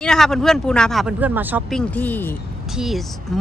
นี่นะคะเพื่อนๆปูนาพาเพื่อนๆมาช้อปปิ้งที่ที่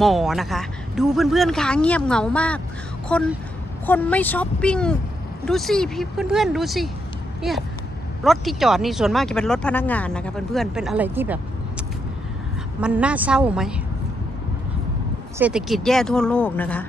mall นะคะ ดูเพื่อนๆค่ะเงียบเหงามาก คนคนไม่ช้อปปิ้งดูสิพี่เพื่อนๆดูสิเนี่ยรถที่จอดนี่ส่วนมากจะเป็นรถพนักงานนะคะเพื่อนๆเป็นอะไรที่แบบ มันน่าเศร้าไหมเศรษฐกิจแย่ทั่วโลกนะคะ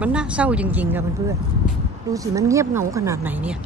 มันน่าเศร้าจริงๆค่ะเพื่อนๆดูสิมันเงียบเหงาขนาดไหนเนี่ย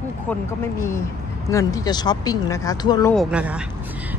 ผู้คนก็ไม่มีเงินที่จะช้อปปิ้งนะคะ ทั่วโลกนะคะ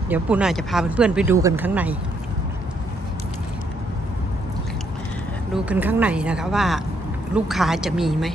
เดี๋ยวปูนาจะพาเพื่อนๆไปดูกันข้างใน ดูกันข้างในนะคะว่าลูกค้าจะมีไหม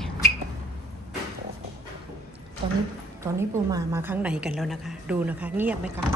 ตอนนี้ตอนนี้ปูมามาข้างในกันแล้วนะคะ ดูนะคะ เงียบไหมคะ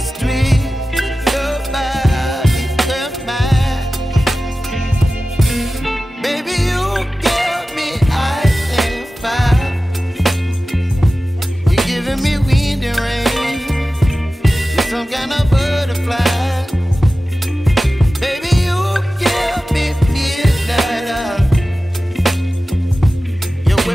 Street.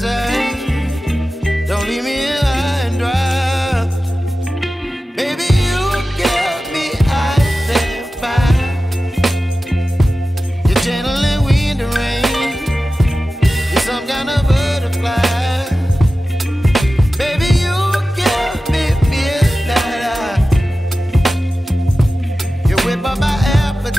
better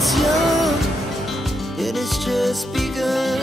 night's young, and it's just begun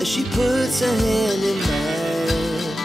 as she puts her hand in mine.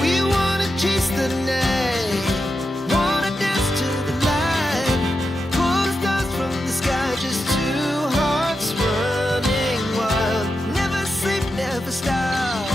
We wanna chase the night, wanna dance to the light, pull the stars from the sky, just two hearts running wild. Never sleep, never stop.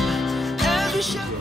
We show.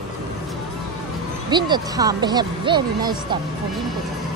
winter time they have very nice stuff for winter time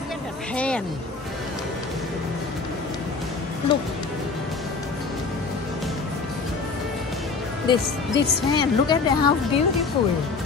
look at that this this hand look at the how beautiful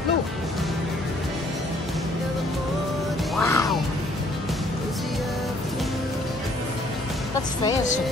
look wow that's fashion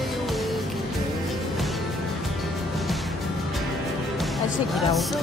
ไอ้สิ่งที่เรา ก็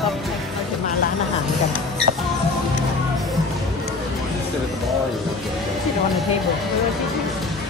เราจะมาร้านอาหารกัน Sit at the bar. You want to go ที่นอนในเทเบิล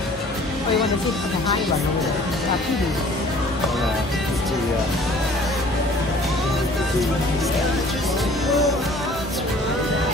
ไปวันที่สิบจะให้วันนู้นครับพี่ดู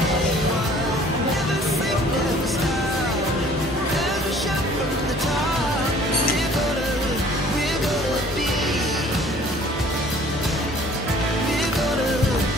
on that. To,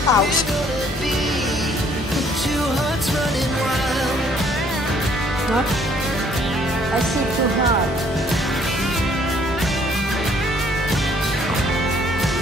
uh, Ouch. Two hearts running wild. What? I see too hard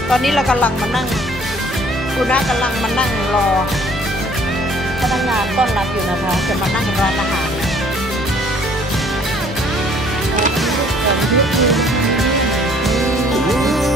ตอนนี้เรากำลังมานั่ง คุณน้ากำลังมานั่งรอพนักงานต้อนรับอยู่นะคะ จะมานั่งร้านอาหาร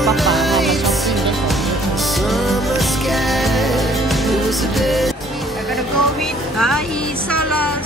ป้าป๋าพามาช้อปปิ้งได้ของเยอะ Summer sky. It was a bit. I'm gonna go with Thai salad.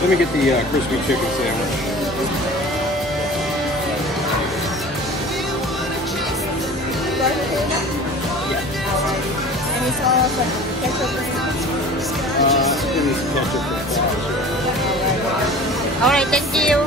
let me get the uh, crispy chicken sandwich. Uh, give me some ketchup and sauce. Alright, thank you.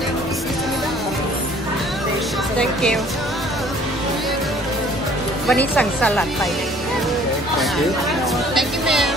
Thank you. วันนี้สั่งสลัดไป Thank you. Thank you, ma'am.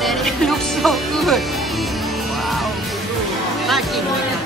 That looks so good. Wow. น่ากินเลยค่ะ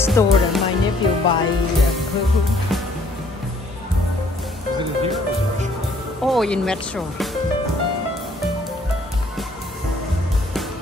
store that my nephew buy. Is it in here or is it restaurant? Oh, in Metro.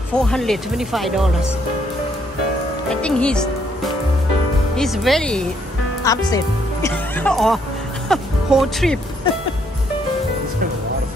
Four hundred twenty-five dollars. I think he's he's very upset or oh, whole trip. He spent a lot of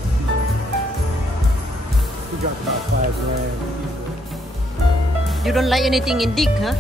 He dropped about five grand easily. You don't like anything in Dick, huh?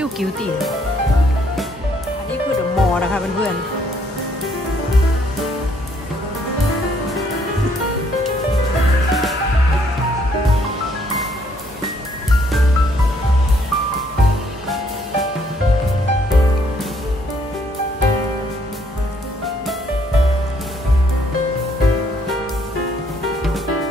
Feel guilty อันนี้คือ the mall นะคะเพื่อนๆ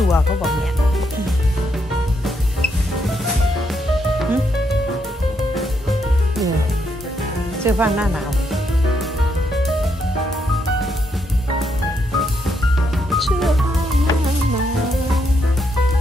ตัวเขาบอกเนี่ยอืมหึเออเสื้อผ้าหน้าหนาว เชื่อว่าหน้าหนาว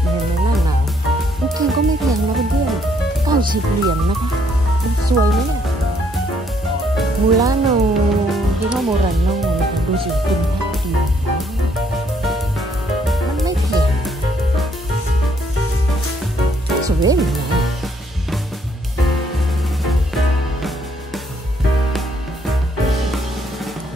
เห็นไหมหน้าหนาวจริงๆก็ไม่แพงนะเพื่อนๆเก้าสิบเหรียญนะคะมันสวยไหมเนี่ยมูลาโนยี่ห้อโมราโนนะคะดูสิเป็นแ really nice.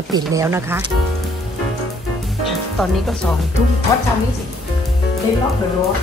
จะปิดแล้วนะคะ ตอนนี้ก็สองทุ่มวัดจามิสิเดล็อกเดอะโรด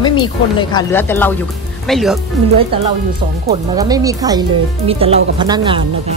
ไม่มีคนเลยค่ะ เหลือแต่เราอยู่ ไม่เหลือมีเหลือแต่เราอยู่สองคนนะคะไม่มีใครเลย มีแต่เรากับพนักงานนะคะ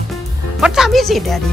วัดจามิสิเดี๋ยวดิ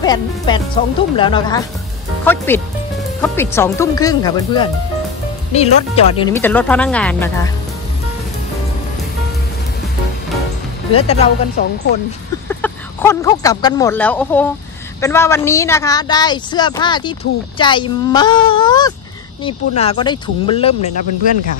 แปดแปดสองทุ่มแล้วนะคะเขาปิดเขาปิดสองทุ่มครึ่งค่ะเพื่อนๆนี่รถจอดอยู่นี่มีแต่รถพนักงานนะคะ เหลือแต่เรากันสองคน คนเขากลับกันหมดแล้ว โอ้โห เป็นว่าวันนี้นะคะ ได้เสื้อผ้าที่ถูกใจมากนี่ปูนาก็ได้ถุงมันเริ่มเลยนะเพื่อนๆค่ะ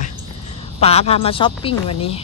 ป๋าพามาช้อปปิ้งวันนี้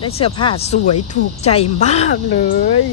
ได้เสื้อผ้าสวยถูกใจมากเลย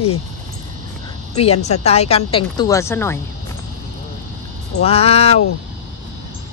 เปลี่ยนสไตล์การแต่งตัวซะหน่อย ว้าว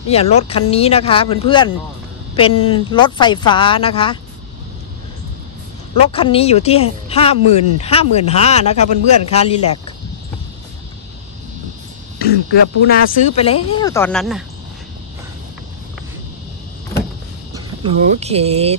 เนี่ยรถคันนี้นะคะเพื่อนๆเป็นรถไฟฟ้านะคะ รถคันนี้อยู่ที่ห้าหมื่นห้าหมื่นห้านะคะเพื่อนๆค่ะรีแลกเกือบปูนาซื้อไปแล้วตอนนั้นน่ะ โอเค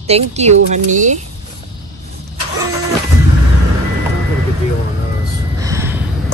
thank you ฮันนี้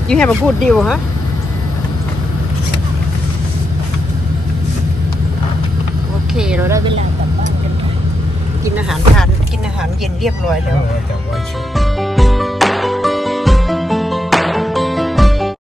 you have a good deal ฮะ โอเค เราได้เวลากลับบ้านกันค่ะ กินอาหารทานารเย็นเรียบร้อยแล้ว